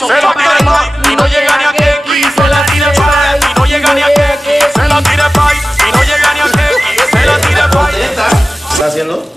la tire pay. Y no llega ni a Keki, se la tire pay. Y no llega ni a Keki, se la tire pay. Y no llega ni a Keki, se la. ¿Qué estás haciendo?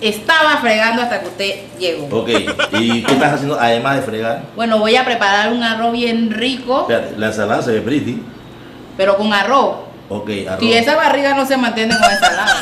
Estaba fregando hasta que usted llegó. Ok, ¿y qué estás haciendo además de fregar? Bueno, voy a preparar un arroz bien rico, Espérate, la ensalada se ve pretty. pero con arroz. Ok, arroz. Si esa barriga no se mantiene con ensalada.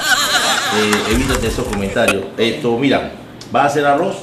Eh, evítate esos comentarios. Esto, mira, vas a hacer arroz,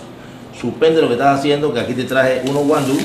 suspende lo que estás haciendo, que aquí te traje unos guandú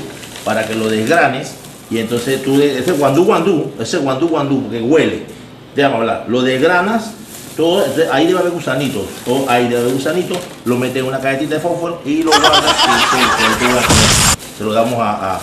para que lo desgranes. Y entonces tú, ese guandú guandú, ese guandú guandú, porque huele, déjame hablar, lo desgranas, todo, entonces ahí debe haber gusanitos, o ahí debe haber gusanitos, lo metes en una cajetita de fósforo y lo guardas y se, lo damos a, a-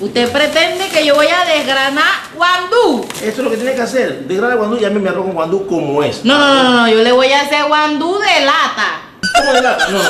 Usted pretende que yo voy a desgranar guandú. Eso es lo que tiene que hacer, desgrana el guandú y mi arroz con guandú como es. No, no, no, no, yo le voy a hacer guandú de lata. ¿Cómo de lata? No, no,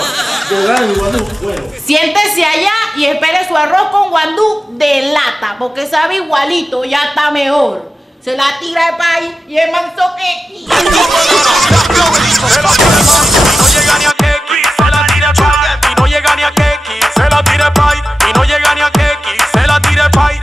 guandú, bueno. Siéntese allá y espere su arroz con guandú de lata, porque sabe igualito, ya está mejor. Se la tira de país y el manso que... Y no llega ni a Keki, se la tire pay. Y no llega ni a Keki, se la tire pay. Y no llega ni a Keki, se la tire pay.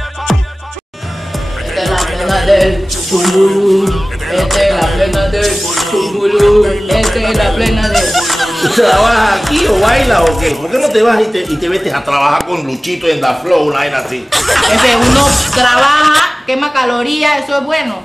Esta es la plena del. Esta es la plena del chumulú. Esta es la plena del ¿Tú trabajas aquí o bailas o qué? ¿Por qué no te vas y te, y te metes a trabajar con Luchito en Da Flow, una vaina así? Jefe, uno trabaja, quema calorías, eso es bueno.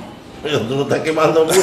Pero tú no estás quemando mucho.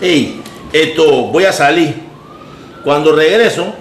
Ey, esto, voy a salir. Cuando regreso,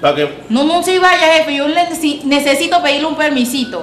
para que. No, no se vaya, jefe, yo necesi- necesito pedirle un permisito.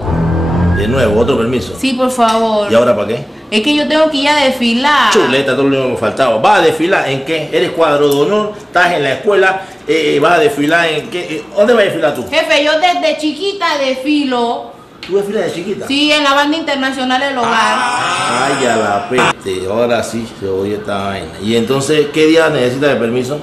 De nuevo, otro permiso. Sí, por favor. ¿Y ahora para qué? Es que yo tengo que ir a desfilar. Chuleta, todo lo único que me faltaba. ¿Vas a desfilar en qué? ¿Eres cuadro de honor? ¿Estás en la escuela? Eh, ¿Vas a desfilar en qué? Eh, ¿Dónde vas a desfilar tú? Jefe, yo desde chiquita desfilo. ¿Tú desfilas de chiquita? Sí, en la banda internacional El Hogar. Ay, a la peste. Ahora sí se oye esta vaina. ¿Y entonces qué día necesitas de permiso?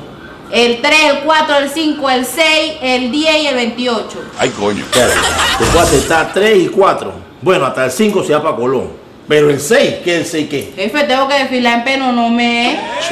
El 3, el 4, el 5, el 6, el 10 y el 28. Ay, coño. Espérate, Te puedo aceptar 3 y 4. Bueno, hasta el 5 se va para Colón. Pero el 6, ¿qué es el 6 qué? Jefe, tengo que desfilar en Penonomé. Es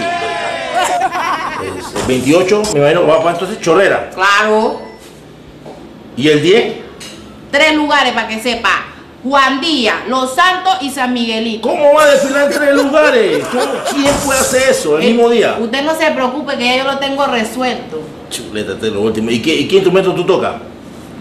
el 28, me imagino que va para entonces Chorrera. Claro. ¿Y el 10? Tres lugares para que sepa. Juan Díaz, Los Santos y San Miguelito. ¿Cómo va a desfilar en tres lugares? ¿Cómo- ¿Quién puede hacer eso el Eh, mismo día? Usted no se preocupe que ya yo lo tengo resuelto. Chuleta, es lo último. ¿Y, qué, ¿Y qué instrumento tú tocas?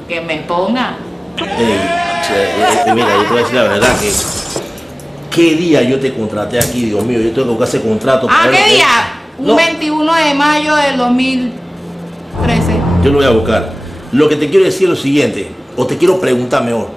Que me ponga. Ey, eh, eh, mira, yo te voy a decir la verdad que. ¿Qué día yo te contraté aquí, Dios mío? Yo tengo que buscar ese contrato. ¿Ah, para qué ver- día? Un No, 21 de mayo del 2013. Yo lo voy a buscar. Lo que te quiero decir es lo siguiente, o te quiero preguntar mejor.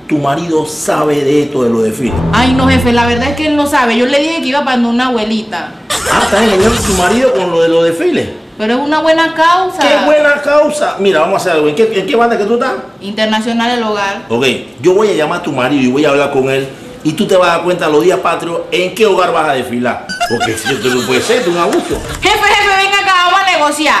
¿Tu marido sabe de esto de los desfiles? Ay, no, jefe, la verdad es que él no sabe. Yo le dije que iba para una abuelita. Ah, estás engañando a tu marido con lo de los desfiles. Pero es una buena causa. ¡Qué buena causa! Mira, vamos a hacer algo. ¿En qué, en qué banda que tú estás? Internacional el hogar. Ok, yo voy a llamar a tu marido y voy a hablar con él. Y tú te vas a dar cuenta los días patrios en qué hogar vas a desfilar. Porque si esto no puede ser, es un abuso. Jefe, jefe, venga acá, vamos a negociar.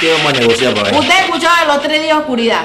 ¿Qué vamos a negociar para Usted eso? escuchaba de los tres días de oscuridad.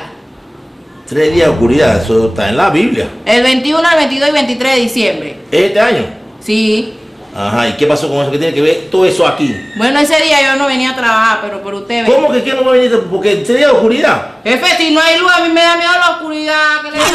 Tres días de oscuridad, eso está en la Biblia. El 21, el 22 y 23 de diciembre. ¿Es este año? Sí. Ajá, ¿y qué pasó con eso? ¿Qué tiene que ver todo eso aquí? Bueno, ese día yo no venía a trabajar, pero por usted ve. ¿Cómo que qué no va a venir? Porque tres días de oscuridad. Jefe, si no hay luz, a mí me da miedo la oscuridad. ¿Qué le pasa?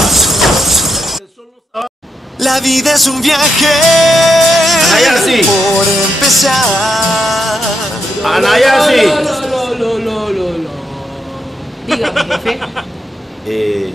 La vida es un viaje Anayasi. por empezar. Anayasi. Dígame, jefe. Eh,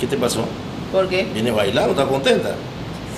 ¿Qué te pasó? ¿Por qué? ¿Vienes a bailar o estás contenta?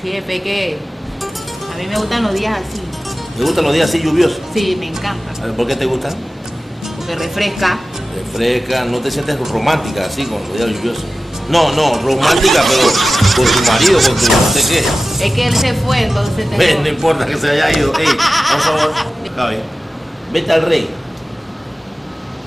Sí, jefe, que a mí me gustan los días así. ¿Te gustan los días así lluviosos? Sí, me encanta. A ver, ¿Por qué te gustan? Porque refresca. Refresca, no te sientes romántica así con los días lluviosos. No, no, romántica, pero con tu marido, con tu no sé qué. Es que él se fue, entonces tengo... Ven, no importa que se haya ido. Ey, por favor. Vete al rey.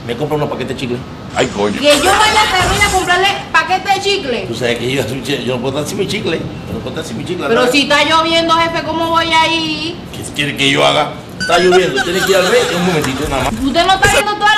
Me compra unos paquetes de chicle. Ay, coño. Que yo vaya a terminar a comprarle paquete de chicle. Tú sabes que yo, yo no puedo estar sin mi chicle. Yo no puedo estar sin mi chicle. Pero si está lloviendo, jefe, ¿cómo voy a ir? ¿Qué quiere que yo haga? Está lloviendo, tienes que ir al rey. Un momentito nada más. Usted no está viendo todas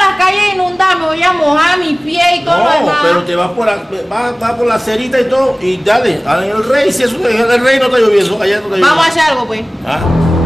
voy a mojar mi pie y todo lo No, demás. pero te vas por la, vas, vas por la cerita y todo y dale, en el rey, si eso en el rey no está lloviendo, allá no está lloviendo. Vamos a hacer algo, pues. ¿Ah?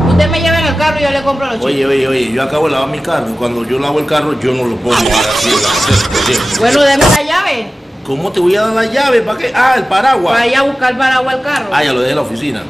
Usted me lleva en el carro y yo le compro los chicles. Oye, oye, oye, yo acabo de lavar mi carro y cuando yo lavo el carro yo no lo así la maceta, ¿entiendes? Bueno, deme la llave. ¿Cómo te voy a dar la llave? ¿Para qué? Ah, el paraguas. Vaya a buscar paraguas al carro. Ah, ya lo dejé en la oficina.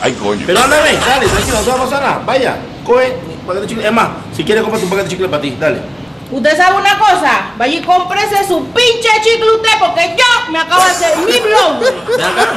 Ay, coño. Pero ándame, dale, tranquilo, no te va a pasar nada. Vaya, coge un paquete de chicle. Es más, si quieres, compra un paquete de chicle para ti, dale. Usted sabe una cosa, vaya y cómprese su pinche chicle usted porque yo me acabo de hacer mi blog. Ven acá,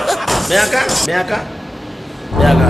ven acá, ven acá. Ven acá.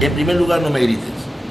En primer lugar, no me grites.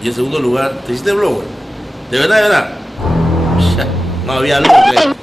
Y en segundo lugar, ¿te hiciste blogger? ¿De verdad, de verdad? No había luz, ¿eh?